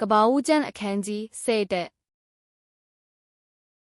ကဘာဦးကျန်းအခန်းကြီး၁၀တက်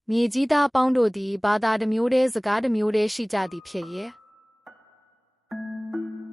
မြေကြီးသားအပေါင်းတို့သည်ဘာသာတစ်မျိုးတည်းစကားတစ်မျိုးတည်းရှိကြသည်ဖြစ်ရဲ့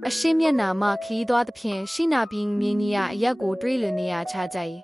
အရှင်းမျက်နာမှခီးသွားသဖြင့်ရှိနာပြီးမြင်းကြီးရအရက်ကိုတွေးလည်နေရချကြ၏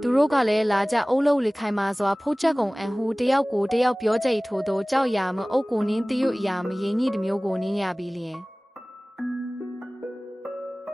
သူတို့ကလည်းလာကြအုပ်လုံးလေခိုင်မာစွာဖိုးချက်ကုံအန်ဟူတယောက်ကိုတယောက်ပြောကြိတ်ထို့သောကြောက်ရမအုပ်ကိုနင်းတရွတ်အရာမရင်ကြီးတစ်မျိုးကိုနင်းရပြီးလျင်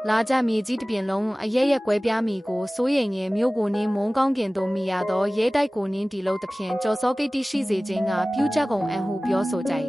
လာကြမြေကြီးတစ်ပြင်လုံးအရက်ရက်ကွဲပြားမိကိုစိုးရိမ်ငယ်မြို့ကိုနင်းမုံကောင်းကင်သို့မိရသောရဲတိုက်ကိုနင်းတီလို့သဖြင့်ကြော်စောကိတိရှိစေခြင်းကပြူးချက်ကုံအန်ဟူပြောဆိုကြ၏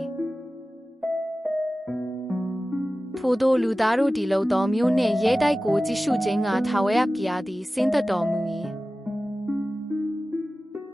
ထို့သောလူသားတို့တီလို့သောမြို့နှင့်ရဲတိုက်ကိုကြည့်ရှုခြင်းကထာဝရဘုရားသည်စင်းသက်တော်မူ၏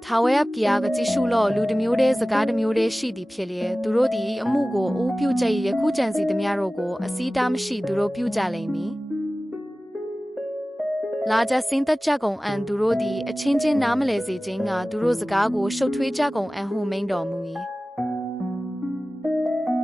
ထာဝရဘုရားကကြည့်ရှုလော့လူတစ်မျိုးတည်းစကားတစ်မျိုးတည်းရှိသည်ဖြစ်လျက်သူတို့သည်အမှုကိုအိုးပြုကြ၏ယခုကြံစီသမျှတို့ကိုအစည်းတားမရှိသူတို့ပြုကြလိမ့်မည် လာကြစင်းသက်ကြကုန်အန်သူတို့သည်အချင်းချင်းနားမလည်စေခြင်းကသူတို့စကားကိုရှုပ်ထွေးကြကုန်အန်ဟုမိန်တော်မူ၏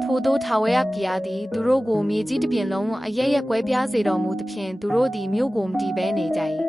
ထို့သောထာဝရဘုရားသည်သူတို့ကိုမြေကြီးတစ်ပြင်လုံးအရရက်ကွဲပြားစေတော်မူသဖြင့်သူတို့သည်မြို့ကိုမတည်ဘဲနေကြ၏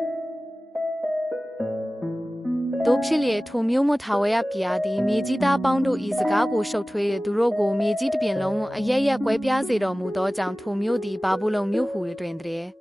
တို့ဖြစ်လျက်ထိုမျိုးမထာဝရဘုရားသည်မြေကြီးသားပေါင်းတို့၏စကားကိုရှုပ်ထွေးတဲ့သူတို့ကိုမြေကြီးတစ်ပြင်လုံးအရရက်ကွဲပြားစေတော်မူသောကြောင့်ထိုမျိုးသည်ဘာဘူးလုံမြို့ဟူတွင်တည်း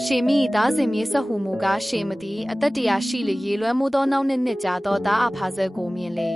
ရှေမိသားစင်မြေဆက်ဟူမူကားရှေမသည်အသက်တရာရှိလေရေလွှမ်းမိုးသောနောက်နှစ်နှစ်ကြာသောသားအဖာဇက်ကိုမြင်လေ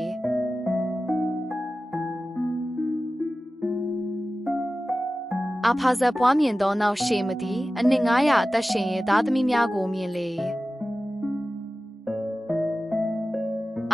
အဖာဇက်ပွားမြင်သောနောက်ရှေမသည်အနှစ်900အသက်ရှင်ရဲ့သားသမီးများကိုမြင်လေ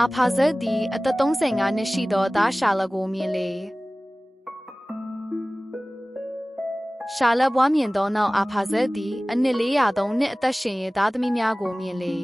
အဖာဇက်သည်အသက်35နှစ်ရှိသောသားရှာလကိုမြင်လေ ရှာလဘွားမြင်သောနောက်အာဖာဇက်သည်အနှစ်403နှစ်အသက်ရှင်ရဲ့သားသမီးများကိုမြင်လေ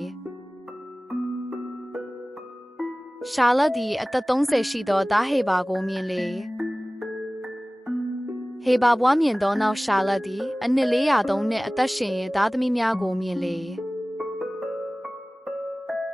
ရှာလသည်အသက်30ရှိသောသားဟေဘာကိုမြင်လေဟေဘာဘွားမြင်သောနောက်ရှာလသည်အနှစ်403နှစ်အသက်ရှင်ရဲ့သားသမီးများကိုမြင်လေ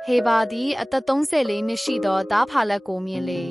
ဟေဘာသည်အသက်34နှစ်ရှိသောသားဖာလက်ကိုမြင်လေ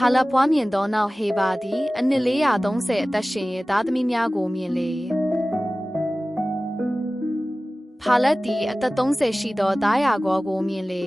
ဖာလပွားမြင်သောနောက်ဟေဘာသည်အနှစ်430အသက်ရှင်ရဲ့သားသမီးများကိုမြင်လေဖာလက်သည်အသက်30ရှိသောသားယာကောကိုမြင်လေ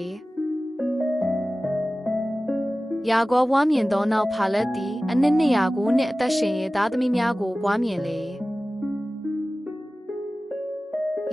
ယာကောပွားမြင်သောနောက်ဖာလက်သည်အနှစ်209နှစ်အသက်ရှင်ရဲ့သားသမီးများကိုပွားမြင်လေ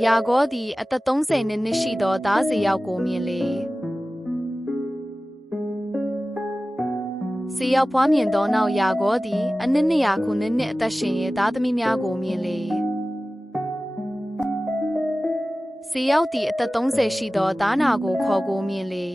ယာကောသည်အသက်30နှစ်ရှိသောသားစေယောက်ကိုမြင်လေ စီရောက်ဖွားမြင်သောနောက်ယာကောသည်အနှစ်200ခုနှစ်နှစ်အသက်ရှင်ရဲ့သားသမီးများကိုမြင်လေစီရောက်သည်အသက်30ရှိသောသားနာကိုခေါ်ကိုမြင်လေ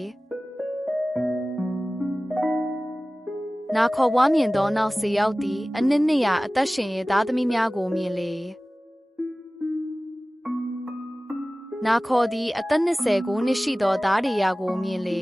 နာခေါ်ပွားမြင်သောနောက်စီရောက်သည်အနှစ်200အသက်ရှင်ရဲ့သားသမီးများကိုမြင်လေနာခေါ်သည်အသက်20ကိုနှစ်ရှိသောသားတွေရာကိုမြင်လေ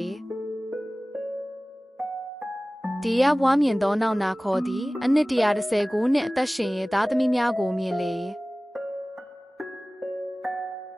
ဒီရဘွားမြင်သောနောက်နာခေါ်သည် အနှစ်130ကိုနှစ်အသက်ရှင်ရဲ့သားသမီးများကိုမြင်လေ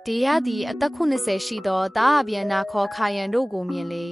ဒီရသည်အသက်80ရှိသောသားအပြန်နာခေါ်ခါယံတို့ကိုမြင်လေ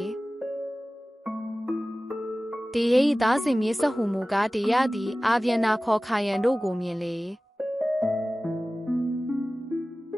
ဒီရဲ့သားစင်မြေဆက်ဟုမူကားဒီရသည်အာဗျန်နာခေါ်ခါယံတို့ကိုမြင်လေ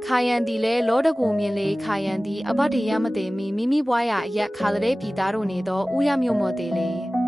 ခါယန်ဒီလဲလောတကိုမြင်လေခါယန်ဒီအဘတ်ဒီရမသိမီမိမိဘွားရအရက်ခါတဲ့ပြည်သားတို့နေသောဥရမြို့မော်တေလေ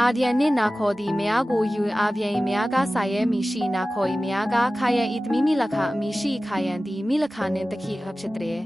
အာဒီယန်နှင့်နာခေါ်သည်မယားကိုယူအာဗျန်၏မယားကားစာရဲမီရှိနာခေါ်၏မယားကားခါယန်၏သမီးမိလခအမီရှိခါယန်သည်မိလခနှင့်တခိဟဖြစ်တဲ့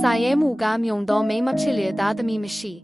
စာရဲမူကားမြုံသောမိမဖြစ်လေသားသမီးမရှိ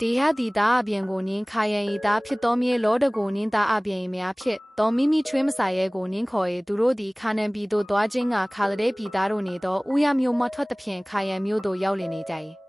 ဒီဟာဒီသားအပြင်ကိုနင်းခါယန်ဤသားဖြစ်သောမြေလောတကိုနင်းသားအပြင်၏များဖြစ်သောမိမိချွေးမစာရဲကိုနင်းခေါ်၏သူတို့သည်ခါနန်ပြည်သို့သွားခြင်းကခါလတဲ့ပြည်သားတို့နေသောဥယမျိုးမထွက်သဖြင့်ခါယန်မျိုးသို့ရောက်လည်နေကြ၏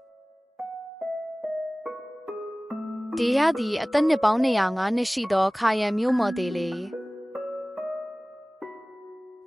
ဒီရသည်အသက်နှစ်ပေါင်း205နှစ်ရှိသောခါယံမျိုးမော်တယ်လေ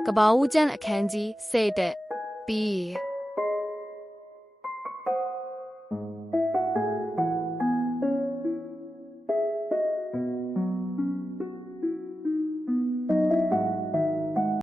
ကဘာဦးကျန်းအခန်းကြီးစေတက်ပြီး